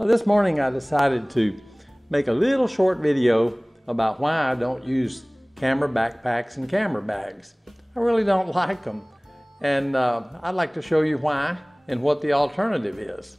Well, this morning I decided to make a little short video about why I don't use camera backpacks and camera bags. I really don't like them. And uh, I'd like to show you why and what the alternative is.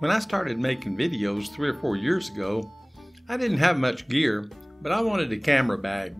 When I started making videos three or four years ago, I didn't have much gear, but I wanted a camera bag.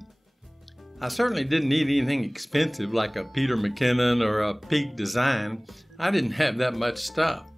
I certainly didn't need anything expensive like a Peter McKinnon or a Peak Design. I didn't have that much stuff.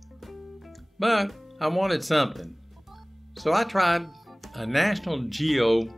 But I wanted something. So I tried a National Geo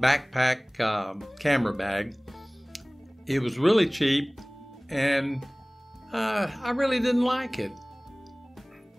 backpack um, camera bag. It was really cheap and uh, I really didn't like it.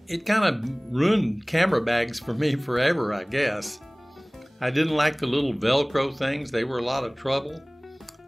It kind of ruined camera bags for me forever, I guess. I didn't like the little Velcro things, they were a lot of trouble.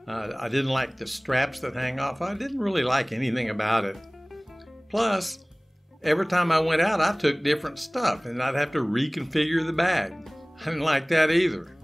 Uh, I didn't like the straps that hang off. I didn't really like anything about it. Plus, every time I went out, I took different stuff and I'd have to reconfigure the bag. I didn't like that either.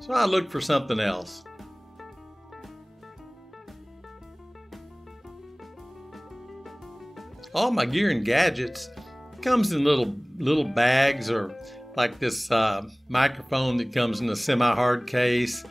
So I looked for something else. All my gear and gadgets comes in little little bags or like this uh, microphone that comes in a semi-hard case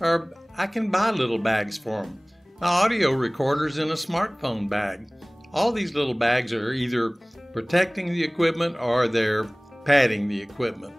or I can buy little bags for them. Audio recorder's in a smartphone bag. All these little bags are either protecting the equipment or they're padding the equipment.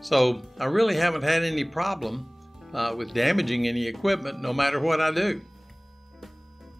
So I really haven't had any problem uh, with damaging any equipment no matter what I do,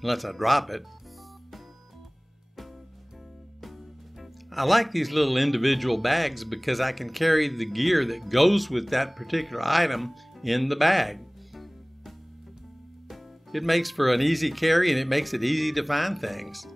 unless I drop it. I like these little individual bags because I can carry the gear that goes with that particular item in the bag. It makes for an easy carry and it makes it easy to find things.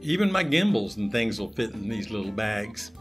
Even my gimbals and things will fit in these little bags.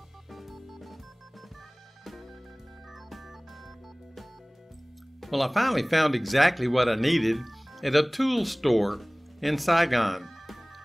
Well, I finally found exactly what I needed at a tool store in Saigon.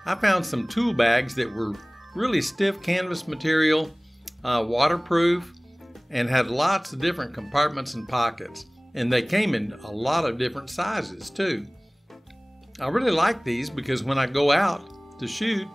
I found some tool bags that were really stiff canvas material, uh, waterproof, and had lots of different compartments and pockets and they came in a lot of different sizes too. I really like these because when I go out to shoot,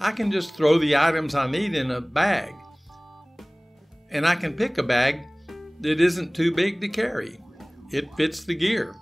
I can just throw the items I need in a bag. And I can pick a bag that isn't too big to carry. It fits the gear.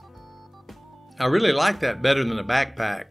I really like that better than a backpack.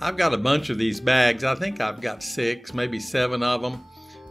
I've got a bunch of these bags. I think I've got six, maybe seven of them,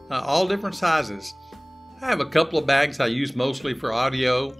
uh, all different sizes. I have a couple of bags I use mostly for audio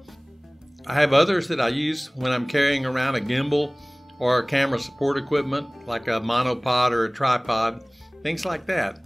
I have others that I use when I'm carrying around a gimbal or camera support equipment like a monopod or a tripod, things like that.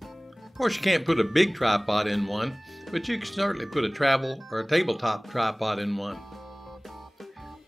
Of course, you can't put a big tripod in one, but you can certainly put a travel or a tabletop tripod in one.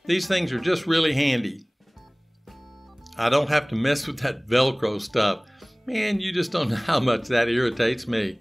These things are just really handy. I don't have to mess with that Velcro stuff. Man, you just don't know how much that irritates me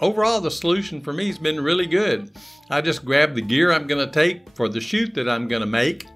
overall, the solution for me has been really good. I just grab the gear I'm going to take for the shoot that I'm going to make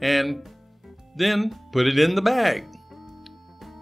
and then put it in the bag.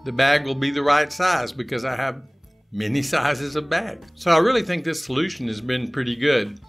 The bag will be the right size because I have many sizes of bag. So I really think this solution has been pretty good.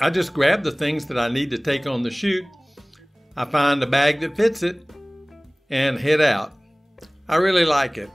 I just grab the things that I need to take on the shoot. I find a bag that fits it and head out. I really like it.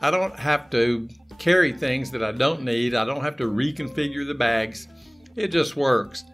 I don't have to carry things that I don't need. I don't have to reconfigure the bags. It just works.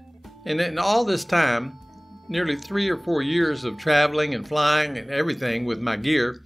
And in all this time, nearly three or four years of traveling and flying and everything with my gear,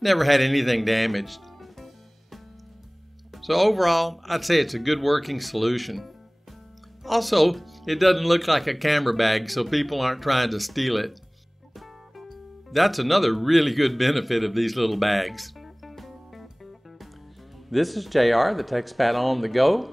never had anything damaged. So overall, I'd say it's a good working solution. Also, it doesn't look like a camera bag, so people aren't trying to steal it. That's another really good benefit of these little bags. This is JR, the Texpat on the go.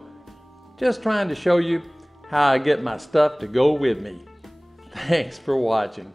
Just trying to show you how I get my stuff to go with me. Thanks for watching.